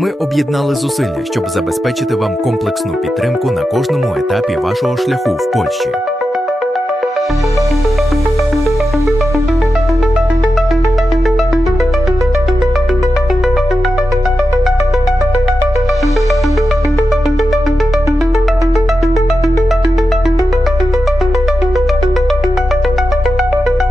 Ми об'єднали зусилля, щоб забезпечити вам комплексну підтримку на кожному етапі вашого шляху в Польщі.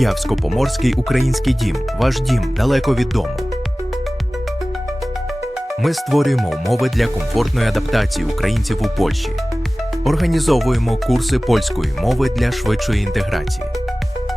Куявсько-Поморський український дім. Ваш дім далеко від дому. Ми створюємо умови для комфортної адаптації українців у Польщі. Організовуємо курси польської мови для швидшої інтеграції.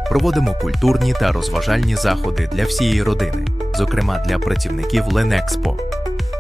Проводимо культурні та розважальні заходи для всієї родини, зокрема для працівників Ленекспо.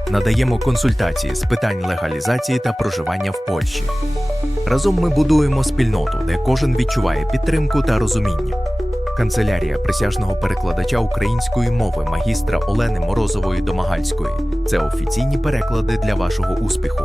Надаємо консультації з питань легалізації та проживання в Польщі. Разом ми будуємо спільноту, де кожен відчуває підтримку та розуміння. Канцелярія присяжного перекладача української мови магістра Олени Морозової Домагальської це офіційні переклади для вашого успіху.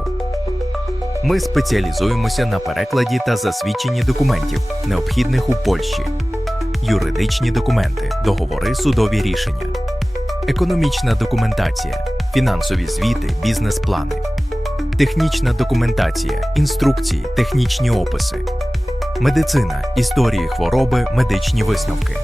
Ми спеціалізуємося на перекладі та засвідченні документів, необхідних у Польщі, юридичні документи, договори, судові рішення, економічна документація, фінансові звіти, бізнес-плани, технічна документація, інструкції, технічні описи. Медицина, історії хвороби, медичні висновки,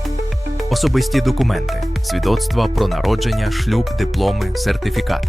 особисті документи, свідоцтва про народження, шлюб, дипломи, сертифікати.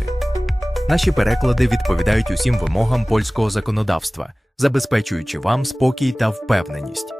Наші переклади відповідають усім вимогам польського законодавства, забезпечуючи вам спокій та впевненість.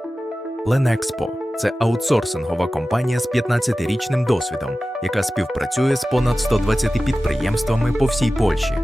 Ленекспо це аутсорсингова компанія з 15-річним досвідом, яка співпрацює з понад 120 підприємствами по всій Польщі.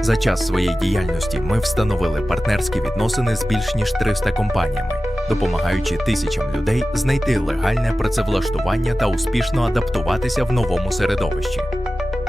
За час своєї діяльності ми встановили партнерські відносини з більш ніж 300 компаніями, допомагаючи тисячам людей знайти легальне працевлаштування та успішно адаптуватися в новому середовищі.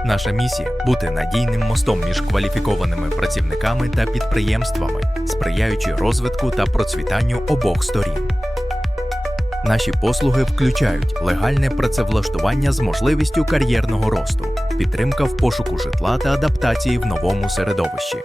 Наша місія бути надійним мостом між кваліфікованими працівниками та підприємствами, сприяючи розвитку та процвітанню обох сторін. Наші послуги включають легальне працевлаштування з можливістю кар'єрного росту, підтримка в пошуку житла та адаптації в новому середовищі,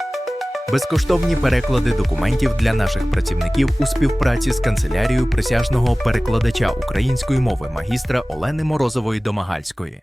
безкоштовні переклади документів для наших працівників у співпраці з канцелярією присяжного перекладача української мови магістра Олени Морозової Домагальської.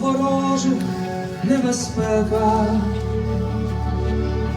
Ворожих небезпека.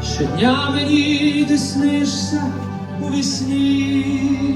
Щодня мені ти снишся у вісні.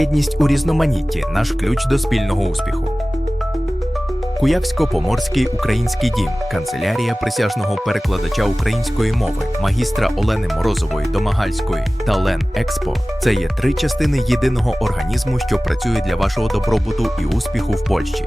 Єдність у різноманітті наш ключ до спільного успіху. Куявсько-Поморський український дім, канцелярія присяжного перекладача української мови, магістра Олени Морозової Домагальської та Лен Експо це є три частини єдиного організму, що працює для вашого добробуту і успіху в Польщі.